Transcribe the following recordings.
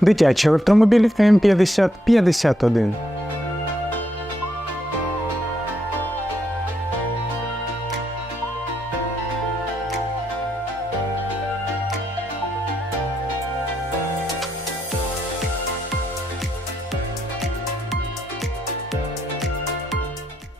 Дитячий електромобіль М5051.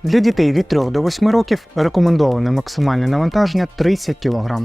Для дітей від 3 до 8 років рекомендоване максимальне навантаження 30 кг.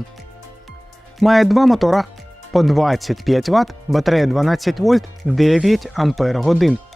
Має два мотора по 25 Вт, батарея 12 вольт, 9 Ампер.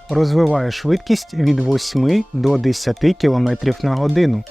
Розвиває швидкість від 8 до 10 км на годину.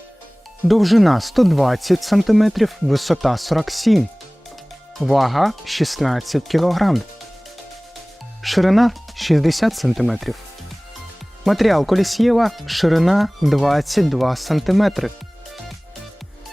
Довжина 120 см, висота 47 Вага 16 кг. Ширина 60 см. Матеріал колісєва ширина 22 см.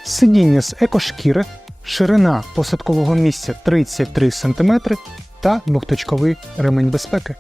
Сидіння з екошкіри, ширина посадкового місця 33 см та двохточковий ремень безпеки.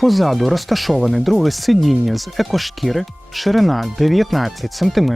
Позаду розташоване друге сидіння з екошкіри, ширина 19 см.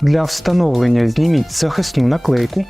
Для встановлення зніміть захисну наклейку.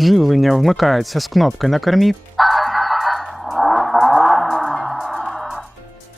Живлення вмикається з кнопки на кермі.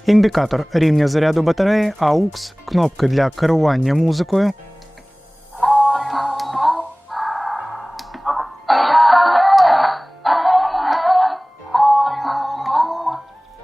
Індикатор рівня заряду батареї, AUX, кнопки для керування музикою.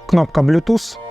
Кнопка Bluetooth.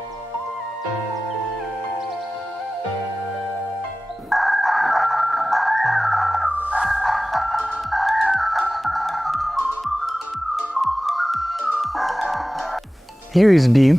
USB,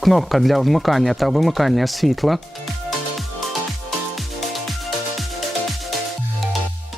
кнопка для вмикання та вимикання світла,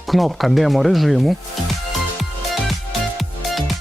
кнопка демо режиму,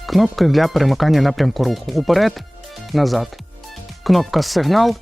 кнопки для перемикання напрямку руху. Уперед, назад, кнопка сигнал,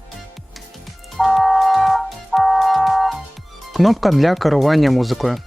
кнопка для керування музикою.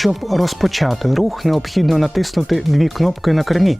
Щоб розпочати рух, необхідно натиснути дві кнопки на кермі.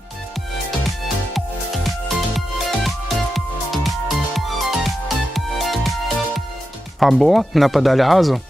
Або на педаль газу.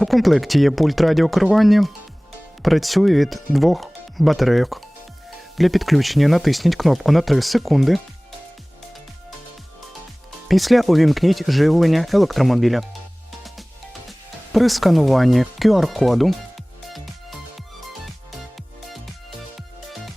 У комплекті є пульт радіокерування. Працює від двох батарейок. Для підключення натисніть кнопку на 3 секунди. Після увімкніть живлення електромобіля. При скануванні QR-коду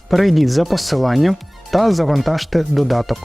перейдіть за посиланням та завантажте додаток.